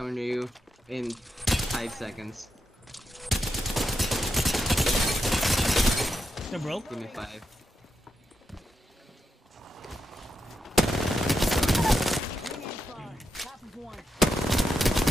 coming to you in five seconds. They're broke. Give me five.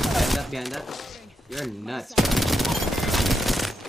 Behind that, behind that. You're nuts.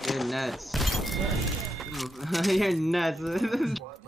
You're nuts. You're nuts.